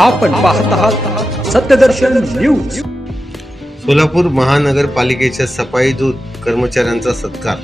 आपण पाहत आहात सत्यदर्शन न्यूज. सोलापूर महानगरपालिकेच्या सफाई दूत कर्मचाऱ्यांचा सत्कार.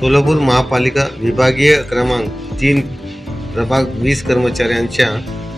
सोलापूर महापालिका विभागीय क्रमांक तीन प्रभाग वीस कर्मचाऱ्यांच्या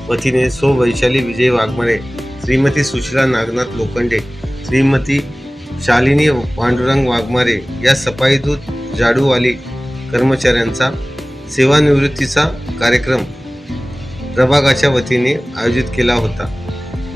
वतीने सो वैशाली विजय वाघमारे श्रीमती सुशीला नागनाथ लोखंडे श्रीमती शालिनी पांडुरंग वाघमारे या सफाई दूत जाडूवाली कर्मचाऱ्यांचा सेवानिवृत्तीचा कार्यक्रम प्रभागाच्या वतीने आयोजित केला होता.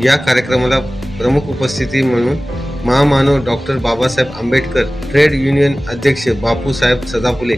या कार्यक्रमाला प्रमुख उपस्थिती म्हणून महामानव doctor Babasaheb Ambedkar trade union अध्यक्ष बापूसाहेब सदापुले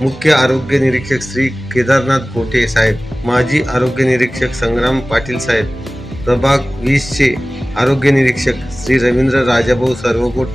मुख्य आरोग्य निरीक्षक श्री केदारनाथ गोठे साहेब माजी आरोग्य निरीक्षक संग्राम पाटील साहेब प्रभाग वीसचे आरोग्य निरीक्षक श्री रवींद्र राजाभाऊ सर्वकोट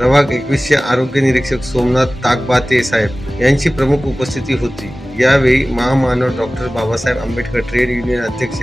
प्रभाग एकवीसचे आरोग्य निरीक्षक सोमनाथ ताकबाते साहेब यांची प्रमुख उपस्थिती होती. यावेळी महामानव doctor Babasaheb Ambedkar trade union अध्यक्ष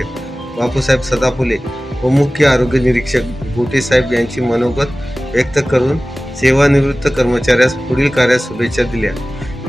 बापूसाहेब सदाफुले व मुख्य आरोग्य निरीक्षक गोटेसाहेब यांची मनोगत व्यक्त करून सेवानिवृत्त कर्मचाऱ्यास पुढील कार्यात शुभेच्छा दिल्या.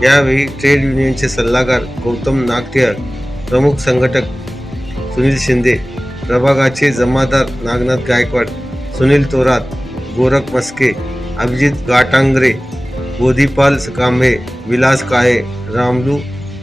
यावेळी ट्रेड युनियनचे सल्लागार गौतम नागटियार प्रमुख संघटक सुनील शिंदे प्रभागाचे जमादार नागनाथ गायकवाड सुनील तोरात गोरख मस्के अभिजित गाटांगरे बोधीपाल कांबळे विलास काळे रामलू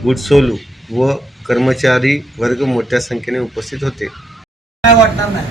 गुडसोलू व कर्मचारी वर्ग मोठ्या संख्येने उपस्थित होते. काय वाटणार नाही.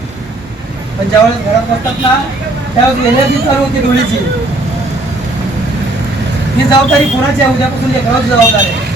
पण ज्यावेळेस घरात बसतात ना त्यावेळेस एनर्जी चालू होती डोळीची. ही जबाबदारी कोणाची आहे? उद्यापासून लेकराची जबाबदारी आहे.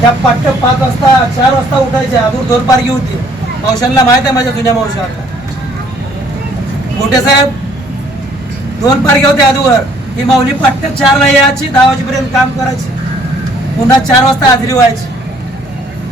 त्या पट्ट पाच वाजता चार वाजता उठायच्या अजून दोन पारखी होती. मावशांना माहीत आहे माझ्या जुन्या मावशांना मोठे साहेब दोन पारख्या होत्या अधूवर ही माऊली पट्ट चारला यायची दहा वाजेपर्यंत काम करायची. पुन्हा चार वाजता हाजरी व्हायची.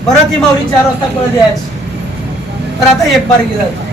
परत ही माऊली चार वाजता कळ द्यायची. तर आता एक पारखी झाली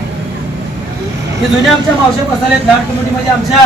ही जुन्या आमच्या मावशे बसाले लाट कमिटीमध्ये आमच्या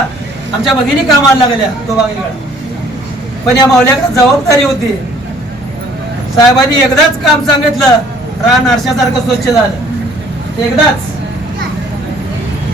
आमच्या भगिनी कामाला लागल्या तो बागेकडे पण या माऊल्याकडे जबाबदारी होती. साहेबांनी एकदाच काम सांगितलं रान आरशासारखं स्वच्छ झालं. एकदाच.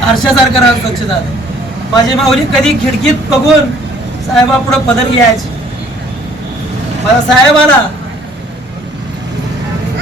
आरशासारखं रान स्वच्छ झालं. माझी माऊली कधी खिडकीत बघून साहेबा पुढे पदर घ्यायची. माझा साहेब आला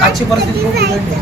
आजची परिस्थिती खूप बिघडली.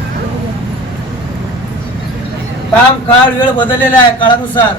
काम काळ वेळ बदललेला आहे काळानुसार.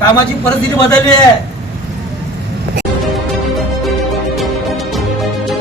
कामाची परिस्थिती बदलली आहे.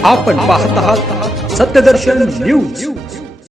आपण पाहत आहात सत्यदर्शन न्यूज.